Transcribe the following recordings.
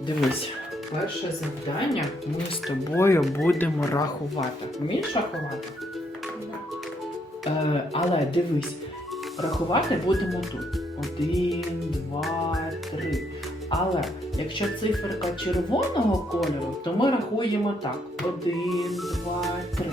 Дивись, перше завдання ми з тобою будемо рахувати. Вмієш рахувати? Е, але дивись, рахувати будемо тут. Один, два, три. Але якщо циферка червоного кольору, то ми рахуємо так: один, два, три.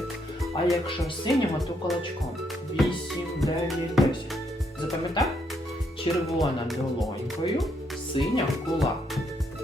А якщо синього, то кулачком. Вісім, дев'ять, десять. Запам'ятай? Червона долонькою, синя кулак.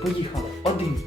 Поїхали. Один.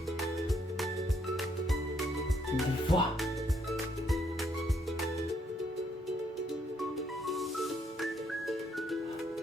Два.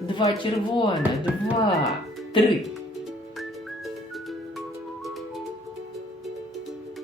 Два червоне, два, три.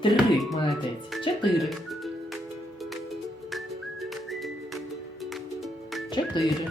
Три, молодець. Чотири. Чотири.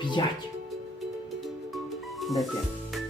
П'ять. Де п'ять?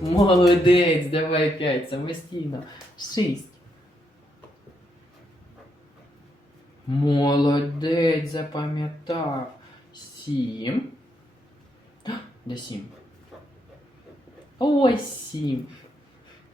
Молодець, давай п'ять, самостійно. Шість. Молодець, запам'ятав. Сім. Де сім? Ось сім.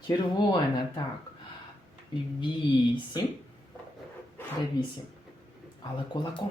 Червона, так. Вісім. Де вісім? Але кулаком.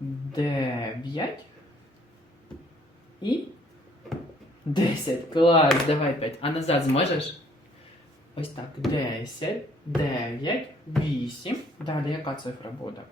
Дев'ять. І. Десять. Клас, давай п'ять. А назад зможеш? Ось так. Десять, дев'ять, вісім. Далі яка цифра буде?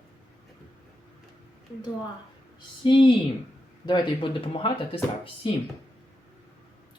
Два. Сім. Давайте я буду допомагати, а ти став. Сім.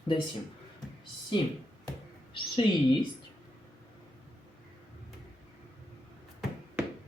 Де сім? Сім. Шість.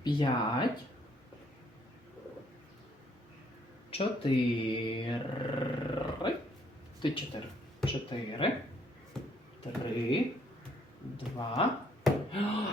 П'ять. Чотири. Ти чотири. Чотири. Три. Два. О,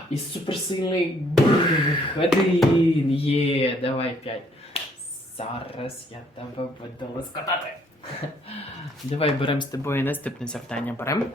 І суперсильний один. Є, давай п'ять. Зараз я тебе буду лоскотати. Давай беремо з тобою наступне завдання. Беремо.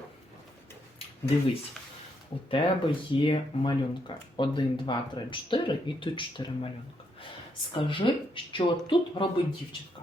Дивись, у тебе є малюнка. Один, два, три, чотири, і тут чотири малюнка. Скажи, що тут робить дівчинка.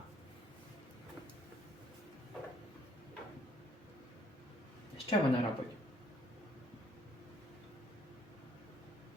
Що вона робить?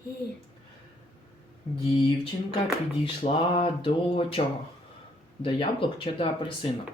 І Дівчинка підійшла до чого? До яблук чи до апельсинок?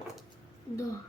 два.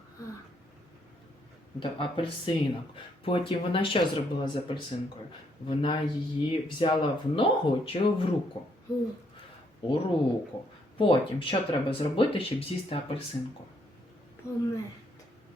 До апельсинок. Потім вона що зробила з апельсинкою? Вона її взяла в ногу чи в руку? У. У руку. Потім що треба зробити, щоб з'їсти апельсинку? Помет.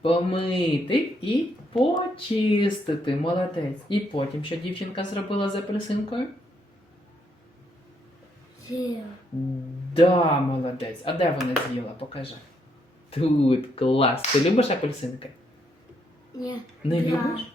Помити і почистити. Молодець. І потім що дівчинка зробила з апельсинкою? Да, молодець. А де вона з'їла? Покажи. Тут клас. Ти любиш апельсинки? Ні. Не брат. любиш?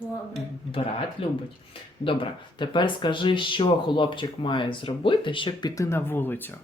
Добре. Брат любить. Добре, тепер скажи, що хлопчик має зробити, щоб піти на вулицю.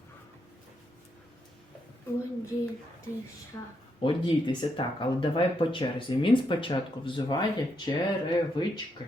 Одітися. Одітися так, але давай по черзі. Він спочатку взуває черевички.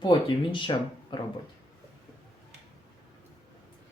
Потім він що робить?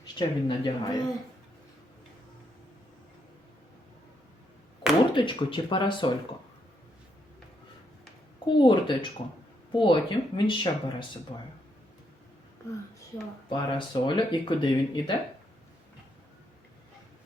Що він надягає? Курточку чи парасольку? Курточку. Потім він що бере з собою? Парасолю. І куди він іде?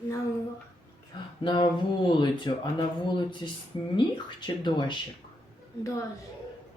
На На вулицю. А на вулиці сніг чи дощик? дощ.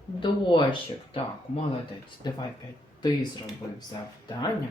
Дощик. Так, молодець. Давай п'ять. Ти зробив завдання.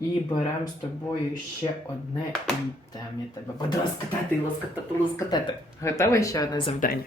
І беремо з тобою ще одне і там я тебе буду лоскотати, лоскотати, лоскотати. Готовий ще одне завдання?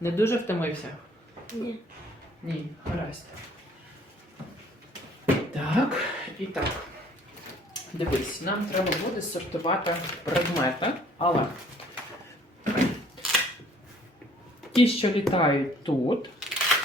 Не дуже втомився? Ні. Ні, гаразд. Так, і так. Дивись, нам треба буде сортувати предмети, але ті, що літають тут,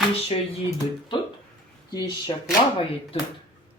ті, що їдуть тут, ті, що плавають тут.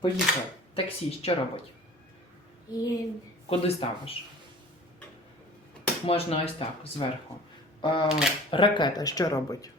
Поїхали. Таксі, що робить? Куди ставиш? Можна ось так, зверху. Е, ракета що робить?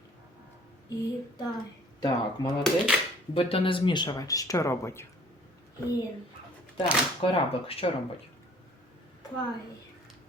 Літай. Так, молодець. Бетонозмішувач що робить? Їм. Так, кораблик що робить? Плаває.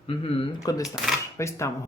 Угу. Куди ставиш? Ось там.